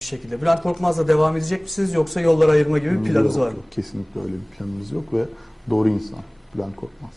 bir şekilde. Bülent Korkmaz'la devam edecek misiniz yoksa yolları ayırma gibi bir planınız Yok, var mı? Kesinlikle öyle bir planımız yok ve doğru insan Bülent Korkmaz.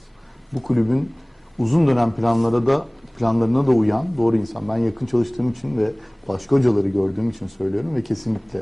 Bu kulübün uzun dönem planlara da planlarına da uyan doğru insan. Ben yakın çalıştığım için ve başka hocaları gördüğüm için söylüyorum ve kesinlikle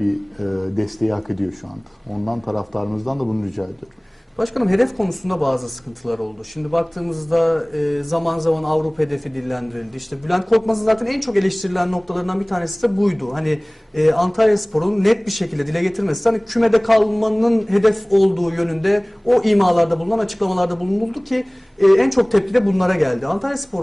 bir e, desteği hak ediyor şu anda. Ondan taraftarımızdan da bunu rica ediyorum. Başkanım hedef konusunda bazı sıkıntılar oldu. Şimdi baktığımızda e, zaman zaman Avrupa hedefi dillendirildi. İşte Bülent Korkmaz'ın zaten en çok eleştirilen noktalarından bir tanesi de buydu. Hani e, Antalya Spor'un net bir şekilde dile getirmesi, hani kümede kalmanın hedef olduğu yönünde o imalarda bulunan açıklamalarda bulunuldu ki e, en çok tepki de bunlara geldi. Antalya Spor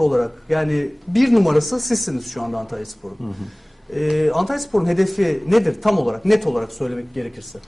olarak yani bir numarası sizsiniz şu anda Antalya Spor'un. E, Antalya Spor'un hedefi nedir tam olarak, net olarak söylemek gerekirse?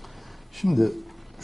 Şimdi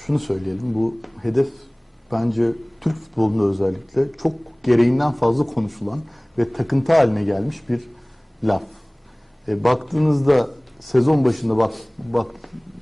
şunu söyleyelim. Bu hedef bence Türk futbolunda özellikle çok gereğinden fazla konuşulan ve takıntı haline gelmiş bir laf. E, baktığınızda sezon başında bak, bak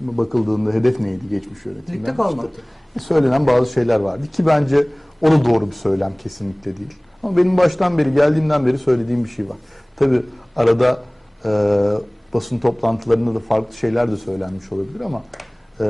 bakıldığında hedef neydi geçmiş yönetimden? Ligde kalmaktı. İşte söylenen bazı şeyler vardı ki bence o da doğru bir söylem kesinlikle değil. Ama benim baştan beri geldiğimden beri söylediğim bir şey var. Tabi arada e, basın toplantılarında da farklı şeyler de söylenmiş olabilir ama e,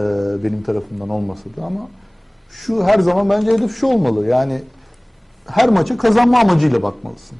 benim tarafımdan olmasa da ama şu her zaman bence hedef şu olmalı. Yani her maça kazanma amacıyla bakmalısın.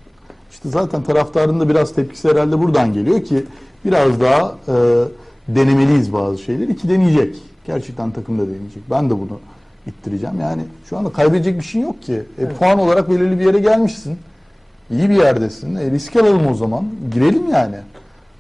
İşte zaten taraftarın da biraz tepkisi herhalde buradan geliyor ki biraz daha e, denemeliyiz bazı şeyleri ki deneyecek. Gerçekten takım da deneyecek. Ben de bunu ittireceğim. Yani şu anda kaybedecek bir şey yok ki. E, Puan olarak belirli bir yere gelmişsin. İyi bir yerdesin. E, risk alalım o zaman. Girelim yani.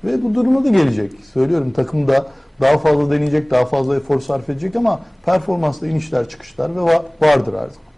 Ve bu duruma da gelecek. Söylüyorum takım da daha fazla deneyecek, daha fazla efor sarf edecek ama performansta inişler çıkışlar ve va- vardır her zaman.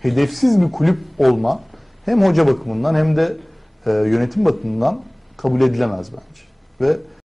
Hedefsiz bir kulüp olma hem hoca bakımından hem de e, yönetim bakımından kabul edilemez bence. Ve